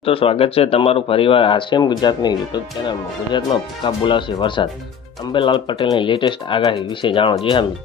તો સ્વાગત છે તમારું ફરીવાર આરસીએમ ગુજરાતની યુટ્યુબ ચેનલમાં. ગુજરાતમાં ભૂકા બોલાવશે વરસાદ. અંબેલાલ પટેલની લેટેસ્ટ આગાહી વિશે જાણો જી હા મિત્રો.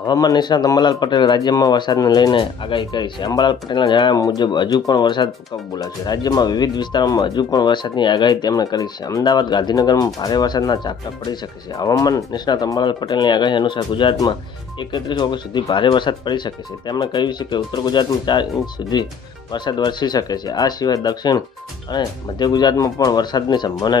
હવામાન નિષ્ણાત અંબાલાલ પટેલે રાજ્યમાં વરસાદને લઈને આગાહી કરી છે. અંબાલાલ પટેલના જણાવ્યા મુજબ, હજુ પણ વરસાદ ભૂકા બોલાવશે. રાજ્યમાં વિવિધ વિસ્તારોમાં હજુ પણ વરસાદની આગાહી તેમણે કરી છે. અમદાવાદ, ગાંધીનગરમાં ભારે વરસાદના ઝાપટા પડી શકે છે. હવામાન નિષ્ણાત અંબાલાલ પટેલની આગાહી અનુસાર ગુજરાતમાં એકત્રીસ ઓગસ્ટ સુધી ભારે વરસાદ પડી શકે છે. તેમણે કહ્યું છે કે ઉત્તર ગુજરાતમાં ચાર ઇંચ સુધી વરસાદ વરસી શકે છે. આ સિવાય દક્ષિણ અને મધ્ય ગુજરાતમાં પણ વરસાદની સંભાવના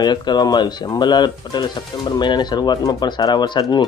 વ્યક્ત કરવામાં આવી છે. અંબાલાલ પટેલે સપ્ટેમ્બર મહિનાની શરૂઆતમાં પણ સારા વરસાદની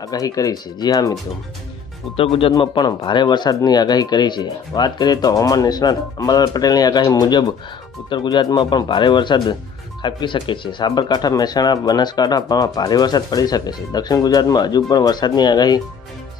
આગાહી કરી છે. જી હા, મિત્રો. ઉત્તર ગુજરાતમાં પણ ભારે વરસાદની આગાહી કરી છે. વાત કરીએ તો હવામાન નિષ્ણાત અંબાલાલ પટેલની આગાહી મુજબ ઉત્તર ગુજરાતમાં પણ ભારે વરસાદ ખાબકી શકે છે. સાબરકાંઠા, મહેસાણા બનાસકાંઠામાં ભારે વરસાદ પડી શકે છે. દક્ષિણ ગુજરાતમાં હજુ પણ વરસાદની આગાહી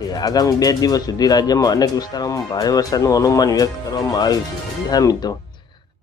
છે. આગામી બે દિવસ સુધી રાજ્યમાં અનેક વિસ્તારોમાં ભારે વરસાદનું અનુમાન વ્યક્ત કરવામાં આવ્યું છે. હા, મિત્રો.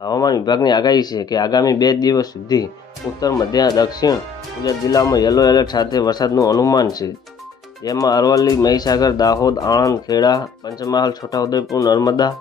હવામાન વિભાગની આગાહી છે કે આગામી બે દિવસ સુધી ઉત્તર, મધ્ય, દક્ષિણ ગુજરાત જિલ્લામાં યલો એલર્ટ સાથે વરસાદનું અનુમાન છે. જેમાં અરવલ્લી, મહીસાગર, દાહોદ, આણંદ, ખેડા, પંચમહાલ, છોટાઉદેપુર, નર્મદા,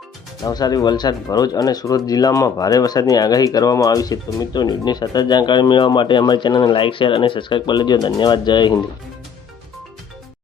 નવસારી, વલસાડ, ભરૂચ અને સુરત જિલ્લામાં ભારે વરસાદની આગાહી કરવામાં આવી છે. તો મિત્રો, ન્યૂઝની સતત જાણકારી મેળવવા માટે અમારી ચેનલને લાઇક શેર અને સબસ્ક્રાઈબ કરી લેજો. ધન્યવાદ. જય હિન્દ.